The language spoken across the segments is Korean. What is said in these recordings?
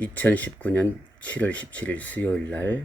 2019년 7월 17일 수요일 날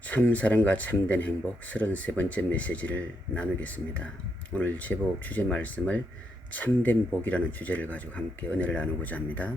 참사랑과 참된 행복 33번째 메시지를 나누겠습니다. 오늘 제목 주제 말씀을 참된 복이라는 주제를 가지고 함께 은혜를 나누고자 합니다.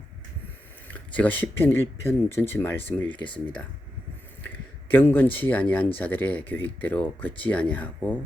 제가 10편 1편 전체 말씀을 읽겠습니다. 경건치 아니한 자들의 교익대로 걷지 아니하고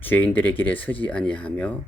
죄인들의 길에 서지 아니하며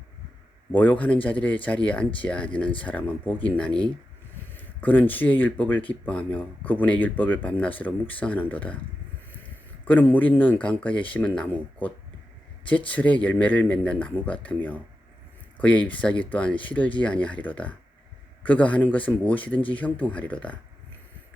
모욕하는 자들의 자리에 앉지 아니하는 사람은 복이 있나니 그는 주의 율법을 기뻐하며 그분의 율법을 밤낮으로 묵상하는도다. 그는 물 있는 강가에 심은 나무 곧 제철에 열매를 맺는 나무 같으며 그의 잎사귀 또한 시들지 아니하리로다. 그가 하는 것은 무엇이든지 형통하리로다.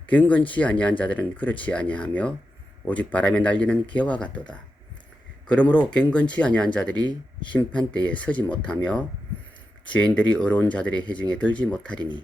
경건치 아니한 자들은 그렇지 아니하며 오직 바람에 날리는 개와 같도다. 그러므로 경건치 아니한 자들이 심판 때에 서지 못하며 죄인들이 어려운 자들의 해중에 들지 못하리니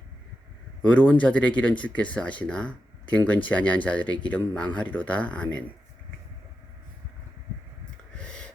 의로운 자들의 길은 주께서 아시나 경건치 아니한 자들의 길은 망하리로다. 아멘.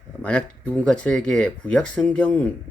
어, 만약 누군가 저에게 구약 성경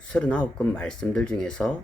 39권 말씀들 중에서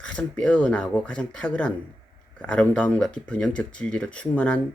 가장 빼어나고 가장 탁월한 그 아름다움과 깊은 영적 진리로 충만한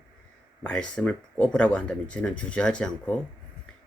말씀을 꼽으라고 한다면 저는 주저하지 않고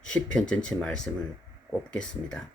시편 전체 말씀을 꼽겠습니다.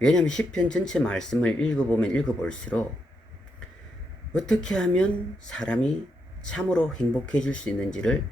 왜냐하면 시편 전체 말씀을 읽어보면 읽어볼수록 어떻게 하면 사람이 참으로 행복해질 수 있는지를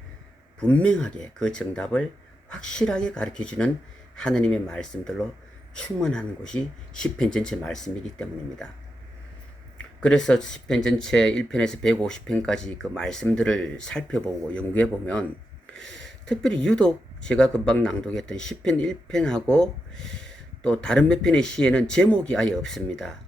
분명하게 그 정답을 확실하게 가르쳐주는 하나님의 말씀들로 충만한 곳이 시편 전체 말씀이기 때문입니다. 그래서 시편 전체 1편에서 150편까지 그 말씀들을 살펴보고 연구해 보면 특별히 유독 제가 금방 낭독했던 시편 1편하고 또 다른 몇 편의 시에는 제목이 아예 없습니다.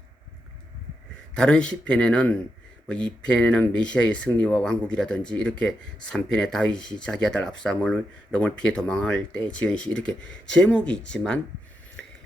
다른 시편에는 뭐 2편에는 메시아의 승리와 왕국이라든지 이렇게 3편에 다윗이 자기 아들 압사몬을 놈을 피해 도망할 때 지은 시 이렇게 제목이 있지만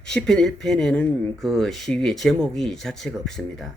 시편 1편에는 그 시위의 제목이 자체가 없습니다.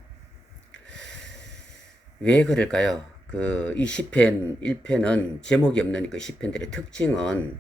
왜 그럴까요? 그이 시편 1편은 제목이 없는 그 시편들의 특징은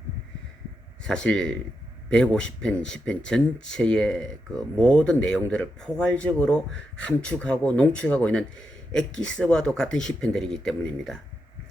사실 150편 10편 전체의 그 모든 내용들을 포괄적으로 함축하고 농축하고 있는 엑기스와도 같은 시편들이기 때문입니다.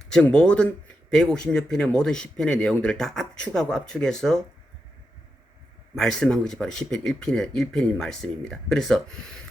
즉 모든 150여 편의 모든 시편의 내용들을 다 압축하고 압축해서 말씀한 것이 바로 시편 1편의 1편인 말씀입니다. 그래서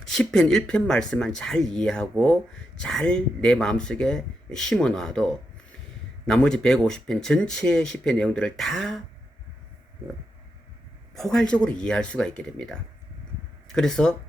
시편 1편 말씀만 잘 이해하고 잘 내 마음속에 심어 놔도 나머지 150편 전체의 시편 내용들을 다 포괄적으로 이해할 수가 있게 됩니다. 그래서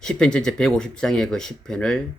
시편 전체 150장의 그 시편을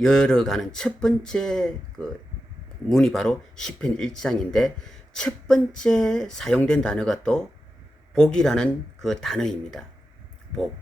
열어가는 첫 번째 그 문이 바로 시편 1장인데 첫 번째 사용된 단어가 또 복이라는 그 단어입니다. 복.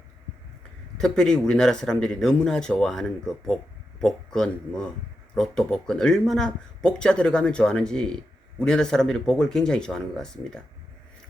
특별히 우리나라 사람들이 너무나 좋아하는 그 복, 복권, 뭐 로또 복권 얼마나 복자 들어가면 좋아하는지 우리나라 사람들이 복을 굉장히 좋아하는 것 같습니다.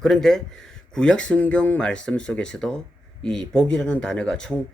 그런데 구약 성경 말씀 속에서도 이 복이라는 단어가 총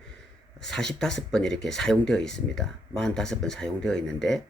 45번 이렇게 사용되어 있습니다. 45번 사용되어 있는데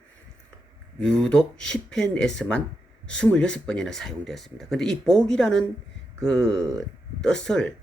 유독 10편에서만 26번이나 사용되었습니다. 근데 이 복이라는 그 뜻을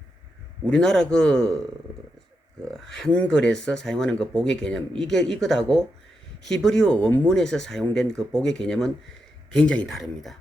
우리나라 그, 그 한글에서 사용하는 그 복의 개념 이게 이것하고 히브리어 원문에서 사용된 그 복의 개념은 굉장히 다릅니다.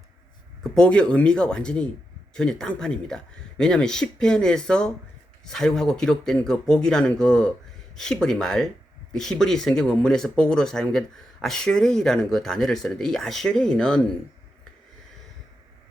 그 복의 의미가 완전히 전혀 땅판입니다. 왜냐하면 시편에서 사용하고 기록된 그 복이라는 그 히브리 말, 그 히브리 성경 원문에서 복으로 사용된 아쉐레이라는 그 단어를 쓰는데 이 아쉐레이는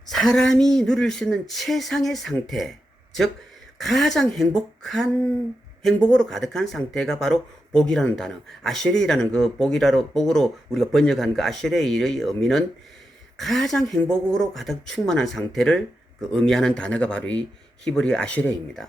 사람이 누릴 수 있는 최상의 상태, 즉 가장 행복한 행복으로 가득한 상태가 바로 복이라는 단어. 아쉐레이라는 그 복이라로 복으로 우리가 번역한 그 아쉐레이의 의미는 가장 행복으로 가득 충만한 상태를 그 의미하는 단어가 바로 이 히브리 아쉐레입니다.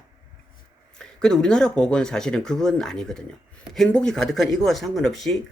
근데 우리나라 복은 사실은 그건 아니거든요. 행복이 가득한 이거와 상관없이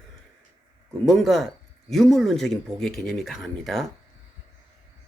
그 뭔가 유물론적인 복의 개념이 강합니다.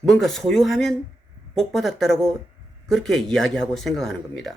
뭔가 소유하면 복 받았다라고 그렇게 이야기하고 생각하는 겁니다.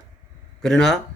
그러나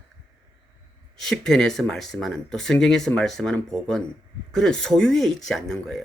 시편에서 말씀하는 또 성경에서 말씀하는 복은 그런 소유에 있지 않는 거예요.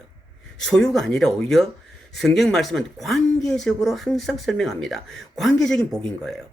소유가 아니라 오히려 성경 말씀은 관계적으로 항상 설명합니다. 관계적인 복인 거예요.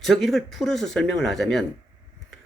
즉 이걸 풀어서 설명을 하자면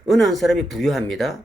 어느 한 사람이 부유합니다.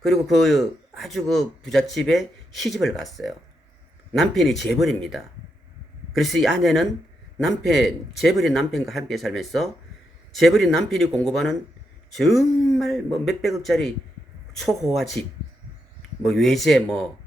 그리고 그 아주 그 부잣집에 시집을 갔어요. 남편이 재벌입니다. 그래서 이 아내는 남편, 재벌인 남편과 함께 살면서 재벌인 남편이 공급하는 정말 뭐 몇백억짜리 초호화 집, 뭐 외제 뭐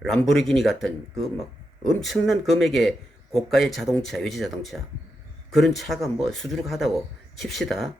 람보르기니 같은 그 막 엄청난 금액의 고가의 자동차, 외제 자동차 그런 차가 뭐 수두룩하다고 칩시다.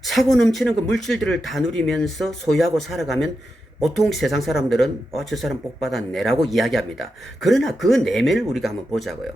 차고 넘치는 그 물질들을 다 누리면서 소유하고 살아가면 보통 세상 사람들은 어, 저 사람 복 받았네라고 이야기합니다. 그러나 그 내면을 우리가 한번 보자고요.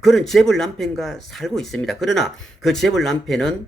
그런 재벌 남편과 살고 있습니다. 그러나 그 재벌 남편은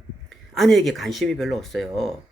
아내에게 관심이 별로 없어요.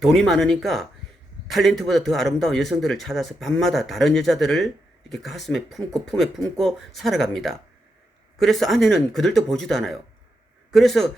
돈이 많으니까 탤런트보다 더 아름다운 여성들을 찾아서 밤마다 다른 여자들을 이렇게 가슴에 품고 품에 품고 살아갑니다. 그래서 아내는 그들도 보지도 않아요. 그래서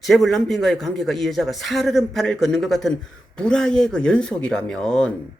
재벌 남편과의 관계가 이 여자가 살얼음판을 걷는 것 같은 불화의 그 연속이라면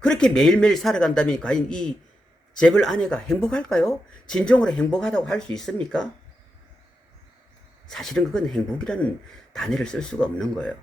그렇게 매일매일 살아간다면 과연 이 재벌 아내가 행복할까요? 진정으로 행복하다고 할 수 있습니까? 사실은 그건 행복이라는 단어를 쓸 수가 없는 거예요.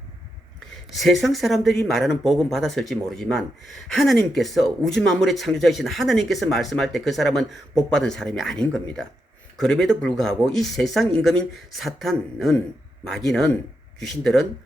세상 사람들이 말하는 복음 받았을지 모르지만 하나님께서 우주 만물의 창조자이신 하나님께서 말씀할 때 그 사람은 복 받은 사람이 아닌 겁니다. 그럼에도 불구하고 이 세상 임금인 사탄은 마귀는 귀신들은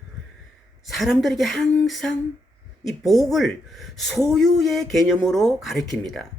사람들에게 항상 이 복을 소유의 개념으로 가리킵니다.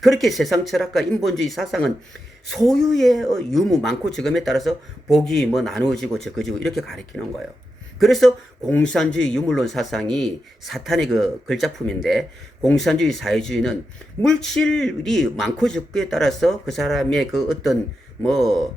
그렇게 세상 철학과 인본주의 사상은 소유의 어, 유무 많고 적음에 따라서 복이 뭐 나누어지고 적어지고 이렇게 가리키는 거예요. 그래서 공산주의 유물론 사상이 사탄의 그 글작품인데 공산주의 사회주의는 물질이 많고 적고에 따라서 그 사람의 그 어떤 뭐복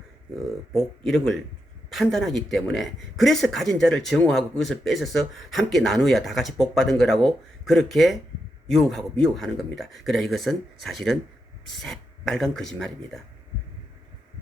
어, 이런 걸 판단하기 때문에 그래서 가진 자를 정오하고 그것을 뺏어서 함께 나누어야 다 같이 복 받은 거라고 그렇게 유혹하고 미혹하는 겁니다. 그래 이것은 사실은 새빨간 거짓말입니다.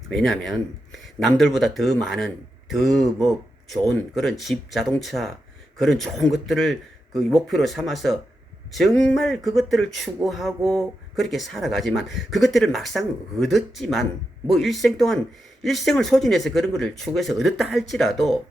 왜냐하면 남들보다 더 많은 더 뭐 좋은 그런 집, 자동차 그런 좋은 것들을 그 목표로 삼아서 정말 그것들을 추구하고 그렇게 살아가지만 그것들을 막상 얻었지만 뭐 일생 동안 일생을 소진해서 그런 것을 추구해서 얻었다 할지라도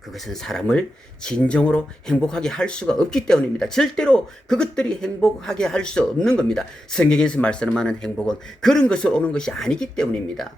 그것은 사람을 진정으로 행복하게 할 수가 없기 때문입니다. 절대로 그것들이 행복하게 할 수 없는 겁니다. 성경에서 말씀하는 행복은 그런 것으로 오는 것이 아니기 때문입니다.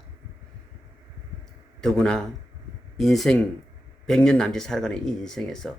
더구나 인생 100년 남짓 살아가는 이 인생에서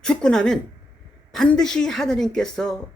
죽고 나면 반드시 하나님께서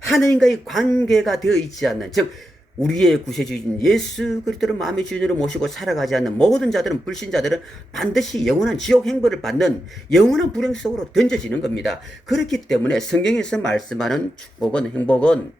하나님과의 관계가 되어 있지 않는 즉 우리의 구세주인 예수 그리스도를 마음의 주인으로 모시고 살아가지 않는 모든 자들은 불신자들은 반드시 영원한 지옥 행보를 받는 영원한 불행 속으로 던져지는 겁니다. 그렇기 때문에 성경에서 말씀하는 축복은 행복은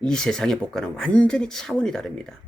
이 세상의 복과는 완전히 차원이 다릅니다.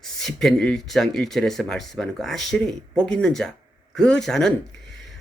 시편 1장 1절에서 말씀하는 그 아시리 복 있는 자 그 자는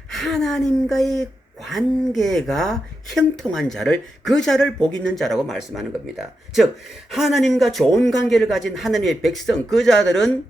하나님과의 관계가 형통한 자를 그 자를 복 있는 자라고 말씀하는 겁니다. 즉 하나님과 좋은 관계를 가진 하나님의 백성 그 자들은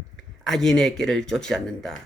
악인의 길을 쫓지 않는다.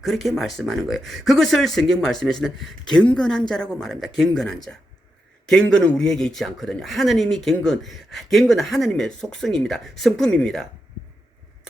그렇게 말씀하는 거예요. 그것을 성경 말씀에서는 경건한 자라고 말합니다. 경건한 자. 경건은 우리에게 있지 않거든요. 하나님이 경건, 경건은 하나님의 속성입니다. 성품입니다.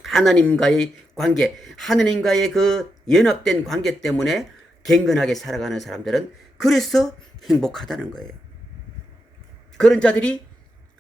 하나님과의 관계, 하나님과의 그 연합된 관계 때문에 경건하게 살아가는 사람들은 그래서 행복하다는 거예요. 그런 자들이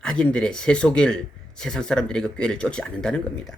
악인들의 세속을 세상 사람들의 그 꾀를 쫓지 않는다는 겁니다.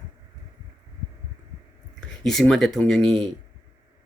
이승만 대통령이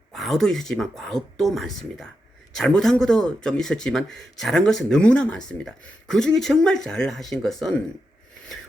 과오도 있었지만 과업도 많습니다. 잘못한 것도 좀 있었지만 잘한 것은 너무나 많습니다. 그 중에 정말 잘 하신 것은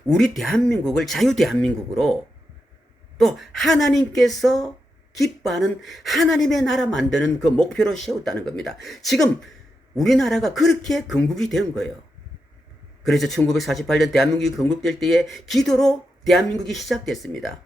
우리 대한민국을 자유 대한민국으로 또 하나님께서 기뻐하는 하나님의 나라 만드는 그 목표로 세웠다는 겁니다. 지금 우리나라가 그렇게 건국이 된 거예요. 그래서 1948년 대한민국이 건국될 때에 기도로 대한민국이 시작됐습니다.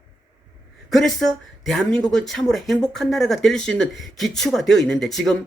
그래서 대한민국은 참으로 행복한 나라가 될 수 있는 기초가 되어 있는데 지금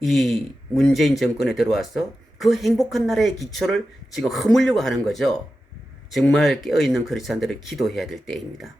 이 문재인 정권에 들어와서 그 행복한 나라의 기초를 지금 허물려고 하는 거죠. 정말 깨어있는 크리스찬들은 기도해야 될 때입니다.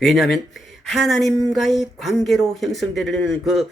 왜냐하면 하나님과의 관계로 형성되는 그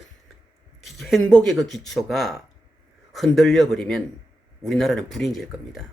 행복의 그 기초가 흔들려 버리면 우리나라는 불행해질 겁니다.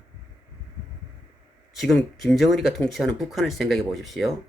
지금 김정은이가 통치하는 북한을 생각해 보십시오.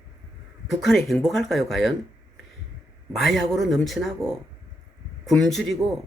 북한이 행복할까요, 과연? 마약으로 넘쳐나고 굶주리고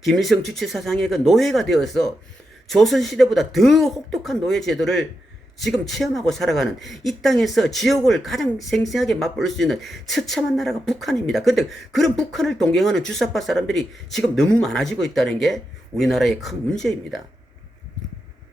김일성 주체 사상의 그 노예가 되어서 조선시대보다 더 혹독한 노예 제도를 지금 체험하고 살아가는 이 땅에서 지옥을 가장 생생하게 맛볼 수 있는 처참한 나라가 북한입니다. 근데 그런 북한을 동경하는 주사파 사람들이 지금 너무 많아지고 있다는 게 우리나라의 큰 문제입니다.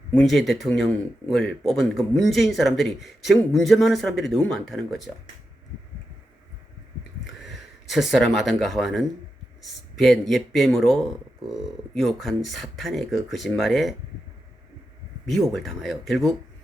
문재인 대통령을 뽑은 그 문재인 사람들이 지금 문제 많은 사람들이 너무 많다는 거죠. 첫사람 아담과 하와는 뱀, 옛뱀으로 그 유혹한 사탄의 그 거짓말에 미혹을 당하여 결국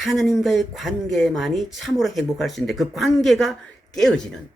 하나님과의 관계만이 참으로 행복할 수 있는데 그 관계가 깨어지는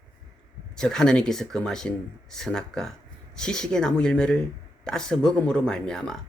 즉 하나님께서 금하신 선악과 지식의 나무 열매를 따서 먹음으로 말미암아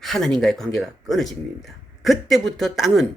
하나님과의 관계가 끊어집니다. 그때부터 땅은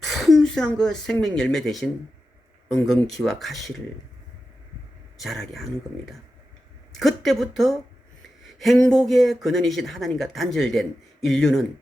풍성한 그 생명 열매 대신 은근키와 가시를 자라게 하는 겁니다. 그때부터 행복의 근원이신 하나님과 단절된 인류는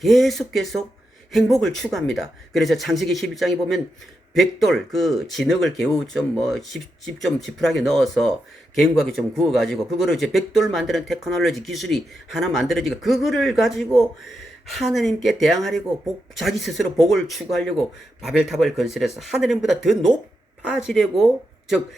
계속 계속 행복을 추구합니다. 그래서 창세기 11장에 보면 백돌 그 진흙을 개우 좀뭐집좀 지푸라기 넣어서 개인과하게 좀 구워 가지고 그거를 이제 백돌 만드는 테크놀로지 기술이 하나 만들어지고 그거를 가지고 하나님께 대항하려고 복, 자기 스스로 복을 추구하려고 바벨탑을 건설해서 하나님보다 더 높아지려고 즉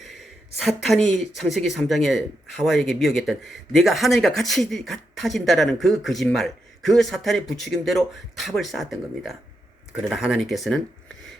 사탄이 창세기 3장에 하와에게 미혹했던 내가 하나님과 같이 같아진다라는 그 거짓말 그 사탄의 부추김대로 탑을 쌓았던 겁니다. 그러나 하나님께서는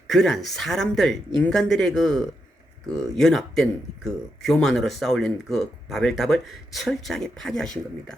그러한 사람들 인간들의 그, 그 연합된 그 교만으로 쌓아올린 그 바벨탑을 철저하게 파괴하신 겁니다.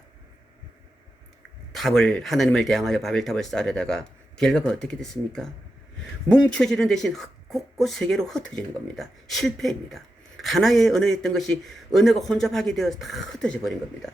탑을 하나님을 대항하여 바벨탑을 쌓으려다가 결과가 어떻게 됐습니까? 뭉쳐지는 대신 곳곳 세계로 흩어지는 겁니다. 실패입니다. 하나의 언어였던 것이 언어가 혼잡하게 되어서 다 흩어져 버린 겁니다.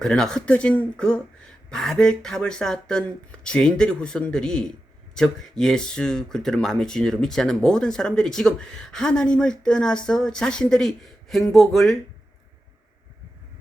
그러나 흩어진 그 바벨탑을 쌓았던 죄인들의 후손들이 즉 예수 그리스도를 마음의 주인으로 믿지 않는 모든 사람들이 지금 하나님을 떠나서 자신들이 행복을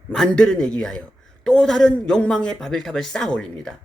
만들어내기 위하여 또 다른 욕망의 바벨탑을 쌓아 올립니다.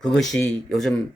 그것이 요즘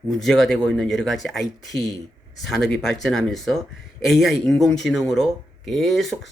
문제가 되고 있는 여러 가지 IT 산업이 발전하면서 AI 인공지능으로 계속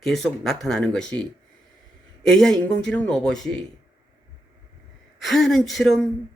계속 나타나는 것이 AI 인공지능 로봇이 하나님처럼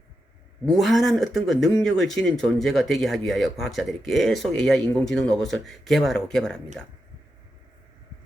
무한한 어떤 그 능력을 지닌 존재가 되게 하기 위하여 과학자들이 계속 AI 인공지능 로봇을 개발하고 개발합니다.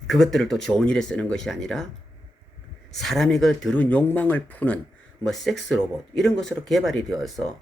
그것들을 또 좋은 일에 쓰는 것이 아니라 사람의 그 들은 욕망을 푸는 뭐 섹스 로봇 이런 것으로 개발이 되어서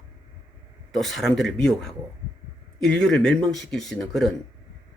또 사람들을 미혹하고 인류를 멸망시킬 수 있는 그런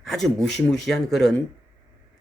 아주 무시무시한 그런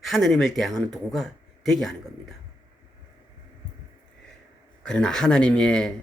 하나님을 대항하는 도구가 되게 하는 겁니다. 그러나 하나님의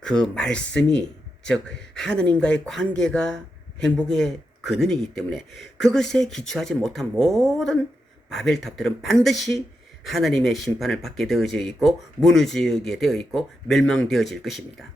그 말씀이 즉 하나님과의 관계가 행복의 근원이기 때문에 그것에 기초하지 못한 모든 바벨탑들은 반드시 하나님의 심판을 받게 되어져 있고 무너지게 되어 있고 멸망되어질 것입니다.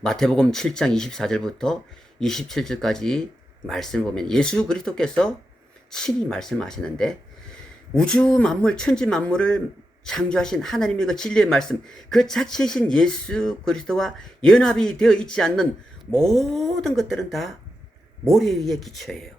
마태복음 7장 24절부터 27절까지 말씀을 보면 예수 그리스도께서 친히 말씀하시는데 우주 만물 천지 만물을 창조하신 하나님의 그 진리의 말씀 그 자체이신 예수 그리스도와 연합이 되어 있지 않는 모든 것들은 다 모래 위에 기초예요.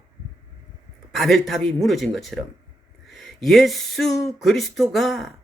바벨탑이 무너진 것처럼 예수 그리스도가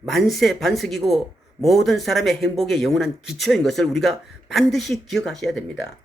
만세 반석이고 모든 사람의 행복의 영원한 기초인 것을 우리가 반드시 기억하셔야 됩니다.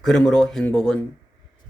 그러므로 행복은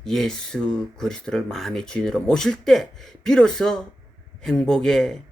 예수 그리스도를 마음의 주인으로 모실 때 비로소 행복의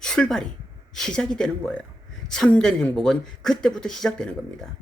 출발이 시작이 되는 거예요. 참된 행복은 그때부터 시작되는 겁니다.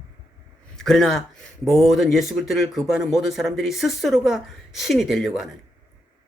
그러나 모든 예수 그리스도를 거부하는 모든 사람들이 스스로가 신이 되려고 하는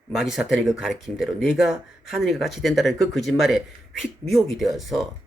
마귀 사탄의 그 가르침대로 내가 하나님과 같이 된다는 그 거짓말에 휙 미혹이 되어서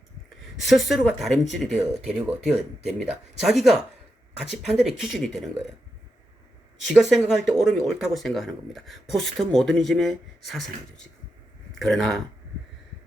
스스로가 다름질이 되어 되려고 되어 됩니다. 자기가 가치 판단의 기준이 되는 거예요. 지가 생각할 때 옳음이 옳다고 생각하는 겁니다. 포스트 모더니즘의 사상이죠, 지금. 그러나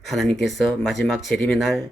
하나님께서 마지막 재림의 날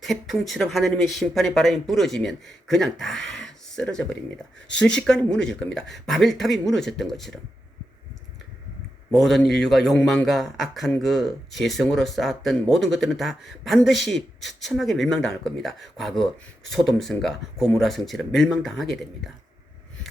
태풍처럼 하나님의 심판의 바람이 불어지면 그냥 다 쓰러져 버립니다. 순식간에 무너질 겁니다. 바벨탑이 무너졌던 것처럼. 모든 인류가 욕망과 악한 그 죄성으로 쌓았던 모든 것들은 다 반드시 처참하게 멸망당할 겁니다. 과거 소돔성과 고무라성처럼 멸망당하게 됩니다.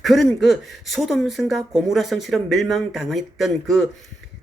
그런 그 소돔성과 고무라성처럼 멸망당했던 그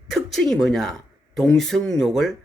특징이 뭐냐? 동성욕을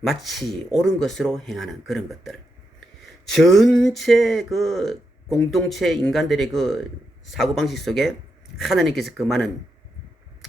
마치 옳은 것으로 행하는 그런 것들. 전체 그 공동체 인간들의 그 사고방식 속에 하나님께서 그 많은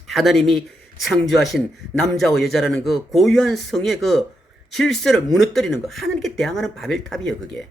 하나님이 창조하신 남자와 여자라는 그 고유한 성의 그 질서를 무너뜨리는 거. 하나님께 대항하는 바벨탑이에요, 그게.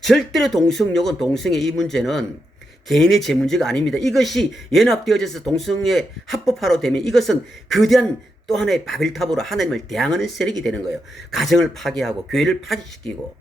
절대로 동성욕은 동성의 이 문제는 개인의 제 문제가 아닙니다. 이것이 연합되어져서 동성애 합법화로 되면 이것은 거대한 또 하나의 바벨탑으로 하나님을 대항하는 세력이 되는 거예요. 가정을 파괴하고 교회를 파괴시키고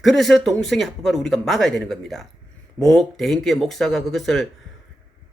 그래서 동성애 합법화를 우리가 막아야 되는 겁니다. 목 대행교회 목사가 그것을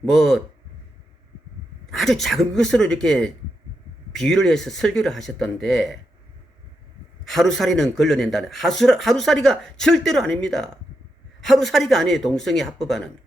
뭐 아주 작은 것으로 이렇게 비유를 해서 설교를 하셨던데 하루살이는 걸러낸다는 하루, 하루살이가 절대로 아닙니다. 하루살이가 아니에요. 동성애 합법화는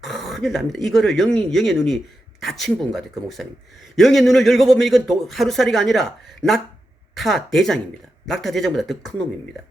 큰일 납니다. 이거를 영의, 영의 눈이 다친 분 같아요. 그 목사님. 영의 눈을 열고 보면 이건 도, 하루살이가 아니라 낙타 대장입니다. 낙타 대장보다 더 큰 놈입니다.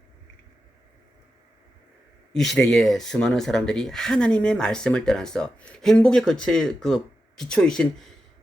이 시대에 수많은 사람들이 하나님의 말씀을 떠나서 행복의 거처 그 기초이신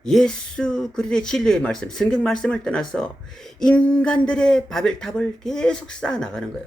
예수 그리스도의 진리의 말씀, 성경 말씀을 떠나서 인간들의 바벨탑을 계속 쌓아 나가는 거예요.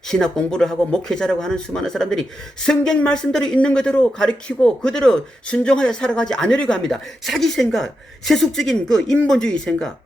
신학 공부를 하고 목회자라고 하는 수많은 사람들이 성경 말씀대로 있는 그대로 가르치고 그대로 순종하여 살아가지 않으려고 합니다. 자기 생각, 세속적인 그 인본주의 생각,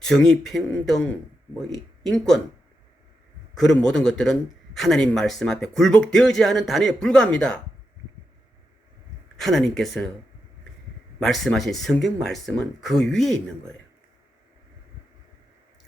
정의, 평등, 뭐 인권 그런 모든 것들은 하나님 말씀 앞에 굴복되어지 않은 단어에 불과합니다. 하나님께서 말씀하신 성경 말씀은 그 위에 있는 거예요.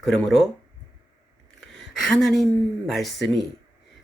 그러므로 하나님 말씀이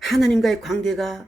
하나님과의 관계가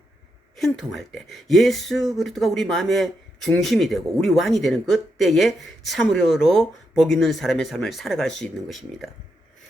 행통할 때 예수 그리스도가 우리 마음의 중심이 되고 우리 왕이 되는 그때에 참으로 복 있는 사람의 삶을 살아갈 수 있는 것입니다.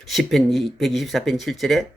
10편 124편 7절에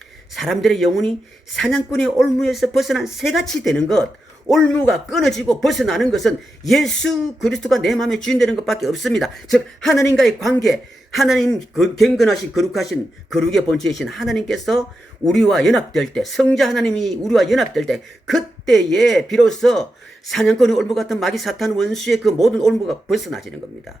사람들의 영혼이 사냥꾼의 올무에서 벗어난 새같이 되는 것 올무가 끊어지고 벗어나는 것은 예수 그리스도가 내 마음에 주인 되는 것밖에 없습니다. 즉 하나님과의 관계, 하나님 그 경건하신 거룩하신 거룩의 본체이신 하나님께서 우리와 연합될 때 성자 하나님이 우리와 연합될 때 그때에 비로소 사냥꾼의 올무 같은 마귀 사탄 원수의 그 모든 올무가 벗어나지는 겁니다.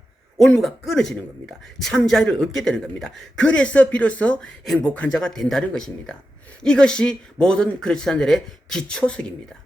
올무가 끊어지는 겁니다. 참 자유를 얻게 되는 겁니다. 그래서 비로소 행복한 자가 된다는 것입니다. 이것이 모든 크리스찬들의 기초석입니다.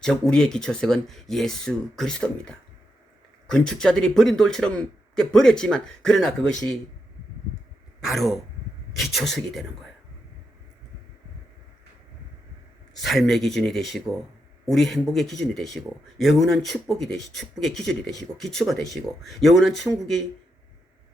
즉 우리의 기초석은 예수 그리스도입니다. 건축자들이 버린 돌처럼 버렸지만 그러나 그것이 바로 기초석이 되는 거예요. 삶의 기준이 되시고 우리 행복의 기준이 되시고 영원한 축복이 되시 축복의 기준이 되시고 기초가 되시고 영원한 천국이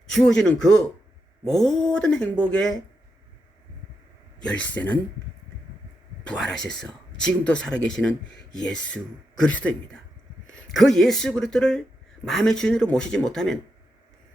주어지는 그 모든 행복의 열쇠는 부활하셔서 지금도 살아계시는 예수 그리스도입니다. 그 예수 그리스도를 마음의 주인으로 모시지 못하면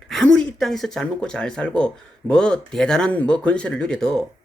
아무리 이 땅에서 잘 먹고 잘 살고 뭐 대단한 뭐 건설을 누려도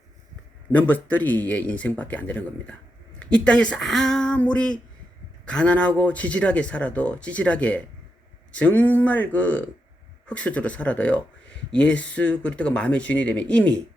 넘버뜨리의 인생밖에 안 되는 겁니다. 이 땅에서 아무리 가난하고 지질하게 살아도 지질하게 정말 그 흑수저로 살아도요. 예수 그리스도가 마음의 주인이 되면 이미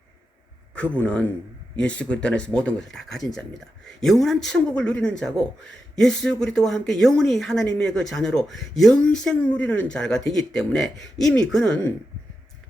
그분은 예수 그리스도 안에서 모든 것을 다 가진 자입니다. 영원한 천국을 누리는 자고 예수 그리스도와 함께 영원히 하나님의 그 자녀로 영생 누리는 자가 되기 때문에 이미 그는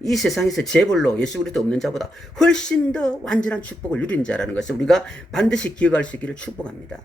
이 세상에서 재벌로 예수 그리스도 없는 자보다 훨씬 더 완전한 축복을 누리는 자라는 것을 우리가 반드시 기억할 수 있기를 축복합니다.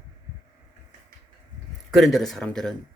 그런데도 사람들은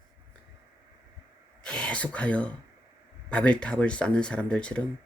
계속하여 바벨탑을 쌓는 사람들처럼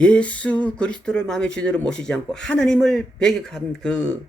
예수 그리스도를 마음의 주인으로 모시지 않고 하나님을 배격한 그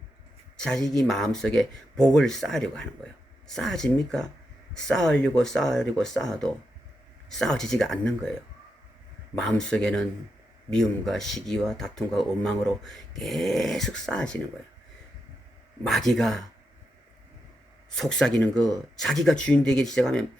자식이 마음속에 복을 쌓으려고 하는 거예요. 쌓아집니까? 쌓으려고 쌓으려고 쌓아도 쌓아지지가 않는 거예요. 마음속에는 미움과 시기와 다툼과 원망으로 계속 쌓아지는 거예요. 마귀가 속삭이는 그 자기가 주인 되기 시작하면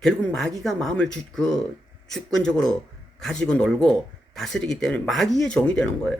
결국 마귀가 마음을 주, 그 주권적으로 가지고 놀고 다스리기 때문에 마귀의 종이 되는 거예요.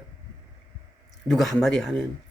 누가 한마디 하면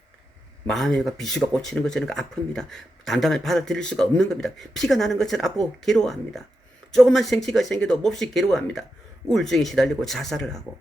마음에가 비수가 꽂히는 것처럼 아픕니다. 단단하게 받아들일 수가 없는 겁니다. 피가 나는 것처럼 아프고 괴로워합니다. 조금만 생치가 생겨도 몹시 괴로워합니다. 우울증에 시달리고 자살을 하고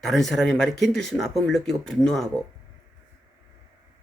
다른 사람의 말에 견딜 수 없는 아픔을 느끼고 분노하고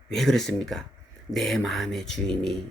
왜 그렇습니까? 내 마음의 주인이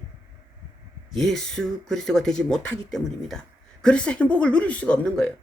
예수 그리스도가 되지 못하기 때문입니다. 그래서 행복을 누릴 수가 없는 거예요.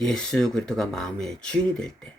예수 그리스도가 마음의 주인이 될 때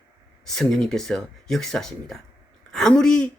성령님께서 역사하십니다. 아무리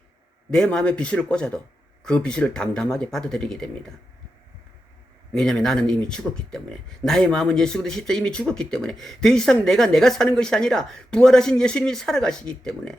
내 마음에 비수를 꽂아도 그 비수를 담담하게 받아들이게 됩니다. 왜냐하면 나는 이미 죽었기 때문에 나의 마음은 예수 그리스도 십자 이미 죽었기 때문에 더 이상 내가 내가 사는 것이 아니라 부활하신 예수님이 살아가시기 때문에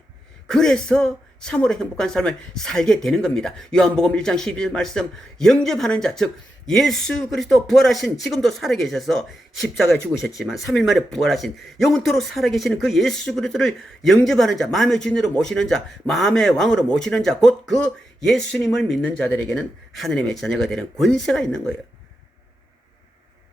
그래서 참으로 행복한 삶을 살게 되는 겁니다. 요한복음 1장 12절 말씀 영접하는 자, 즉 예수 그리스도 부활하신 지금도 살아계셔서 십자가에 죽으셨지만 3일 만에 부활하신 영원토록 살아계시는 그 예수 그리스도를 영접하는 자, 마음의 주인으로 모시는 자, 마음의 왕으로 모시는 자, 곧 그 예수님을 믿는 자들에게는 하느님의 자녀가 되는 권세가 있는 거예요.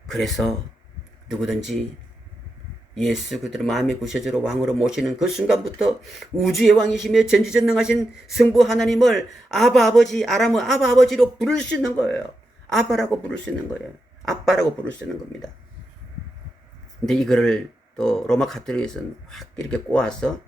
그래서 누구든지 예수 그들의 마음의 구세주로 왕으로 모시는 그 순간부터 우주의 왕이시며 전지전능하신 성부 하나님을 아바 아버지 아람의 아바 아버지로 부를 수 있는 거예요. 아바라고 부를 수 있는 거예요. 아빠라고 부를 수 있는 겁니다. 근데 이거를 또 로마 카톨릭에서는 확 이렇게 꼬아서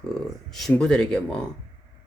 그 신부들에게 뭐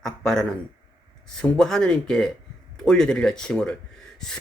아빠라는 성부 하나님께 올려드리려 칭호를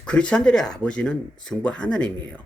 크리스찬들의 아버지는 성부 하나님이에요.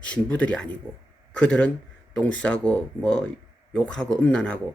신부들이 아니고 그들은 똥 싸고 뭐 욕하고 음란하고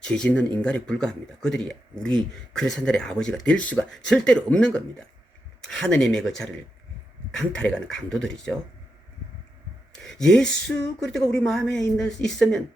죄 짓는 인간에 불과합니다. 그들이 우리 크리스찬들의 아버지가 될 수가 절대로 없는 겁니다. 하느님의 그 자리를 강탈해가는 강도들이죠. 예수 그리스도가 우리 마음에 있는, 있으면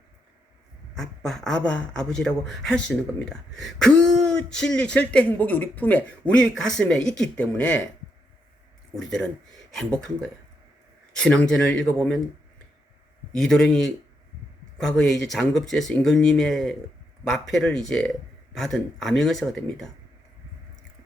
아빠, 아바, 아버지라고 할 수 있는 겁니다. 그 진리, 절대 행복이 우리 품에, 우리 가슴에 있기 때문에 우리들은 행복한 거예요. 신앙전을 읽어보면 이도령이 과거에 이제 장급제에서 임금님의 마패를 이제 받은 암행의사가 됩니다.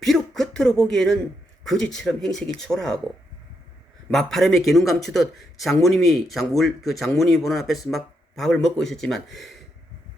비록 겉으로 보기에는 거지처럼 행색이 초라하고 마파름에 기눈 감추듯 장모님이 장물 그 장모님이 보는 앞에서 막 밥을 먹고 있었지만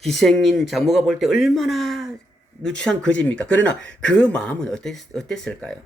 기생인 장모가 볼 때 얼마나 누추한 거지입니까? 그러나 그 마음은 어땠, 어땠을까요?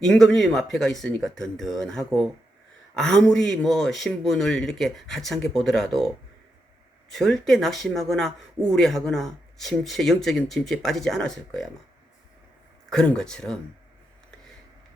임금님의 마패가 있으니까 든든하고 아무리 뭐 신분을 이렇게 하찮게 보더라도 절대 낙심하거나 우울해하거나 침체 영적인 침체에 빠지지 않았을 거야 아마 그런 것처럼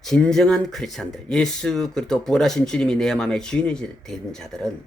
진정한 크리스찬들 예수 그리스도 부활하신 주님이 내 마음의 주인이 된 자들은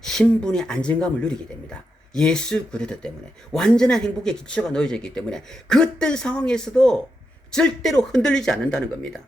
신분의 안정감을 누리게 됩니다. 예수 그리스도 때문에 완전한 행복의 기초가 놓여져 있기 때문에 그 어떤 상황에서도 절대로 흔들리지 않는다는 겁니다.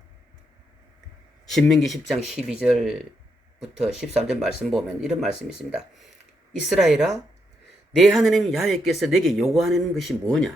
신명기 10장 12절부터 13절 말씀 보면 이런 말씀이 있습니다. 이스라엘아 내 하나님 야훼께서 내게 요구하는 것이 뭐냐?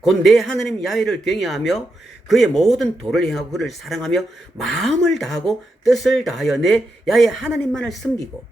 곧 내 하나님 야훼를 경외하며 그의 모든 도를 행하고 그를 사랑하며 마음을 다하고 뜻을 다하여 내 야훼 하나님만을 섬기고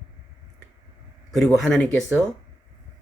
그리고 하나님께서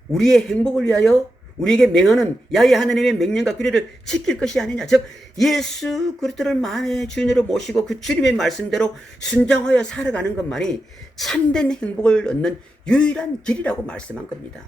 우리의 행복을 위하여 우리에게 명하는 야훼 하나님의 명령과 규례를 지킬 것이 아니냐. 즉 예수 그리스도를 마음의 주인으로 모시고 그 주님의 말씀대로 순종하여 살아가는 것만이 참된 행복을 얻는 유일한 길이라고 말씀한 겁니다.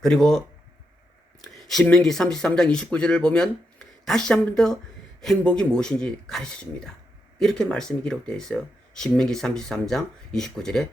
그리고 신명기 33장 29절을 보면 다시 한 번 더 행복이 무엇인지 가르쳐 줍니다. 이렇게 말씀이 기록되어 있어요. 신명기 33장 29절에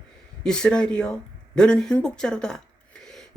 이스라엘이여 너는 행복자로다.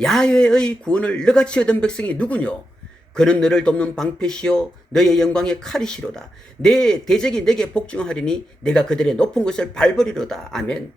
야훼의 구원을 너같이 얻은 백성이 누구뇨? 그는 너를 돕는 방패시요 너의 영광의 칼이시로다. 내 대적이 내게 복종하리니 내가 그들의 높은 곳을 밟으리로다. 아멘.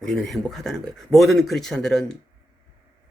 우리는 행복하다는 거예요. 모든 크리스찬들은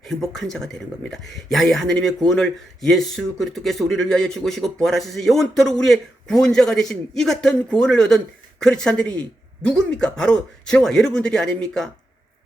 행복한 자가 되는 겁니다. 야훼 하나님의 구원을 예수 그리스도께서 우리를 위하여 죽으시고 부활하셔서 영원토록 우리의 구원자가 되신 이 같은 구원을 얻은 크리스찬들이 누굽니까? 바로 저와 여러분들이 아닙니까?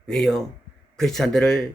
왜요? 크리스찬들을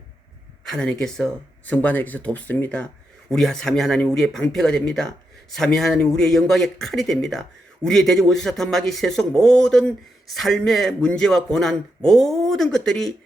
하나님께서 성부 하나님께서 돕습니다. 우리 삼위 하나님 우리의 방패가 됩니다. 삼위 하나님 우리의 영광의 칼이 됩니다. 우리의 대적 원수 사탄 마귀 세속 모든 삶의 문제와 고난 모든 것들이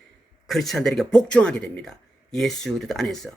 크리스찬들에게 복종하게 됩니다. 예수 그리스도 안에서.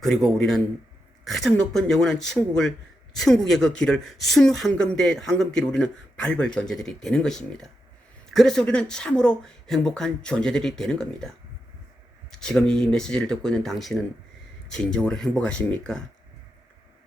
그리고 우리는 가장 높은 영원한 천국을 천국의 그 길을 순황금대 황금길 우리는 밟을 존재들이 되는 것입니다. 그래서 우리는 참으로 행복한 존재들이 되는 겁니다. 지금 이 메시지를 듣고 있는 당신은 진정으로 행복하십니까?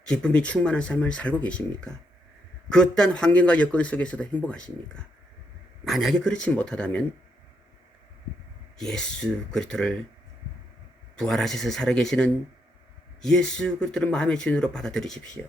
기쁨이 충만한 삶을 살고 계십니까? 그 어떤 환경과 여건 속에서도 행복하십니까? 만약에 그렇지 못하다면 예수 그리스도를 부활하셔서 살아계시는 예수 그리스도를 마음의 주인으로 받아들이십시오.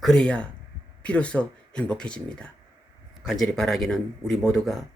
그래야 비로소 행복해집니다. 간절히 바라기는 우리 모두가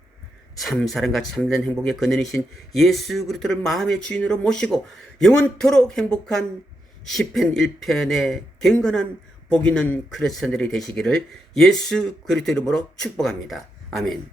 참 사랑과 참된 행복의 근원이신 예수 그리스도를 마음의 주인으로 모시고 영원토록 행복한 시편 1편의 경건한 복 있는 크리스천들이 되시기를 예수 그리스도 이름으로 축복합니다. 아멘.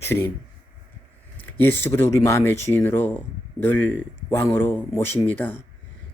주님, 예수 그리스도 우리 마음의 주인으로 늘 왕으로 모십니다.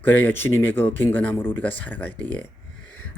그래야 주님의 그 경건함으로 우리가 살아갈 때에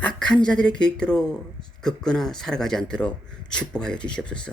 악한 자들의 계획대로 긋거나 살아가지 않도록 축복하여 주시옵소서.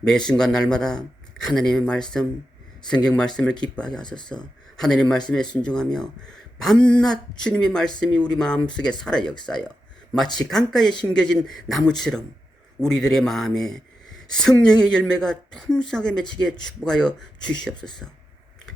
매 순간 날마다 하나님의 말씀, 성경 말씀을 기뻐하게 하소서. 하나님의 말씀에 순종하며 밤낮 주님의 말씀이 우리 마음속에 살아 역사하여 마치 강가에 심겨진 나무처럼 우리들의 마음에 성령의 열매가 풍성하게 맺히게 축복하여 주시옵소서.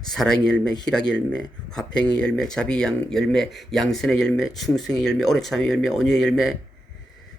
사랑의 열매, 희락의 열매, 화평의 열매, 자비 양 열매, 양선의 열매, 충성의 열매, 오래 참의 열매, 온유의 열매,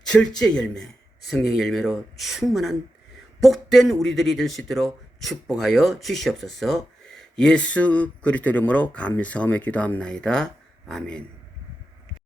절제 열매, 성령의 열매로 충만한 복된 우리들이 될 수 있도록 축복하여 주시옵소서. 예수 그리스도 이름으로 감사하며 기도합나이다. 아멘.